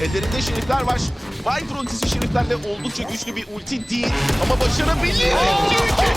Ellerinde şerifler var. Viper ultisi şeriflerle oldukça güçlü bir ulti değil. Ama başarabilir.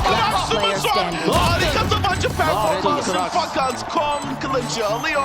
Krax'ımız var. Harika tabanca performansı fakat Kom kılıcı alıyor.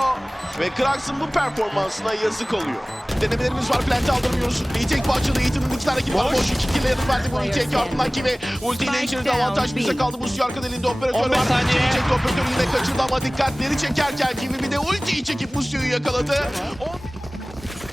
Ve Krax'ın bu performansına yazık oluyor. Denemelerimiz var. Plant'i aldırmıyoruz. Retake başladı. Ethan'ın iki tane kill var. Boş iki kill yanı verdi bu retake ardından ki ve ultiyle içeride avantaj bize kaldı. Bu suyu arkada elinde operatör 15 var. Kimi çekti operatörü yine kaçırdı ama dikkatleri çekerken kimi bir de ultiyi çekip bu suyu yakaladı. On-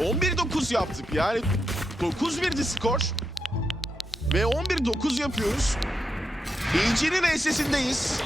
11-9 yaptık. Yani 9-1'di skor. Ve 11-9 yapıyoruz. EG'nin SS'indeyiz.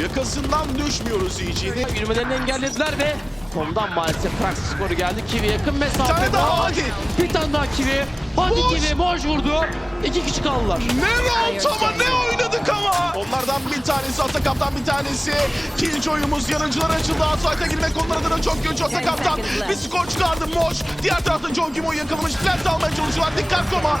Yakasından düşmüyoruz EG'nin. Yürümelerini engellediler ve Tom'dan maalesef Prax skoru geldi. Kivi yakın Bir mesafe. tane daha Moj. hadi. Bir tane daha Kivi. Hadi Moj. Kivi. Moj vurdu. İki kişi kaldılar. Ne round ama ne oynadık ama. Onlardan bir tanesi Atakap'tan bir tanesi. Killjoy'umuz yanıcılar açıldı. Asayt'a girmek onlar adına çok güç. Atakap'tan bir skor çıkardı Moş. Diğer tarafta John Gimo'yu yakalamış. Plant almaya çalışıyorlar. Dikkat koma.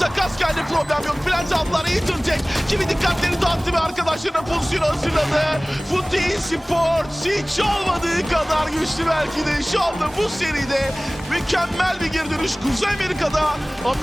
Takas geldi problem yok. Plant aldılar. Ethan tek. Kimi dikkatleri dağıttı ve arkadaşlarına pozisyonu hazırladı. Footy Sports hiç olmadığı kadar güçlü belki de şu anda bu seride mükemmel bir geri dönüş. Kuzey Amerika'da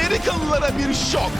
Amerikalılara bir şok.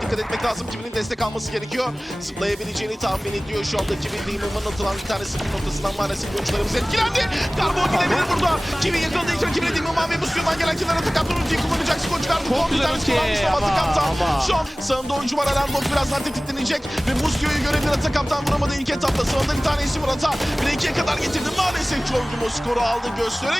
Dikkat etmek lazım. Kiminin destek alması gerekiyor. Zıplayabileceğini tahmin ediyor. Şu anda Kimi Demon'un atılan bir tane sıfır noktasından maalesef oyuncularımız etkilendi. Karbon gidebilir burada. Kimi yakaladığı için Kimi Demon ve bu suyundan gelen kenara Atakaptan ultiyi kullanacak. Skor çıkardı. Çok güzel ulti ama ama. Şu an sağında oyuncu var. Alarmok birazdan tetiklenecek. Ve Muskio'yu görebilir. Atakaptan vuramadı ilk etapta. Sağında bir tane isim var. Ata. Bile ikiye kadar getirdi. Maalesef Jorgimo skoru aldı. Göstere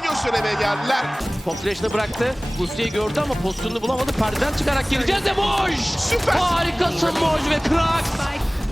göstere ve geldiler. Top bıraktı. Gusti'yi gördü ama pozisyonunu bulamadı. Perdeden çıkarak gireceğiz de Moj. Süper. Harikasın Moj ve Krax.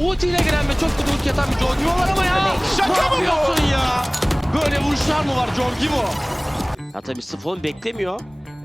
Ulti ile giren ve çok kötü ulti atan bir John Gimo var ama ya. Şaka mı bu? ya? Böyle vuruşlar mı var John Gimo? Ya tabii Sifon beklemiyor.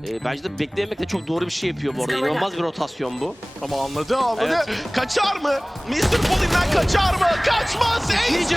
Ee, bence de beklemek de çok doğru bir şey yapıyor bu arada. İnanılmaz bir rotasyon bu. Ama anladı anladı. Evet. Kaçar mı? Mr. Fallen'den kaçar mı? Kaçmaz. Ace iki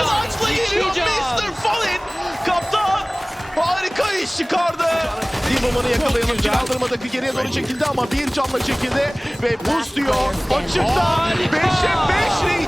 geliyor. Mr. Fallen. Kaptan harika iş çıkardı. Yakalayalım. güzel. Kaldırmadaki geriye doğru çekildi ama bir canla çekildi. Ve boost diyor. Açıkta Harika. 5'e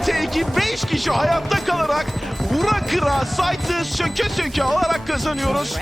5 retake'i 5 kişi hayatta kalarak vura kıra site'ı söke söke alarak kazanıyoruz.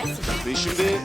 Ve şimdi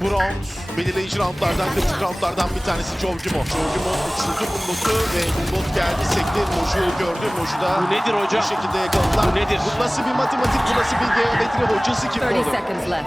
bu round belirleyici roundlardan, kritik roundlardan bir tanesi Jovgimo. Jovgimo uçurdu Bumbot'u ve Bumbot geldi sekti. Moju'yu gördü. Moju da Bu nedir hocam? bu şekilde yakaladılar. Bu nedir? Bu nasıl bir matematik, bu nasıl bir geometri hocası kim 30 oldu? seconds left.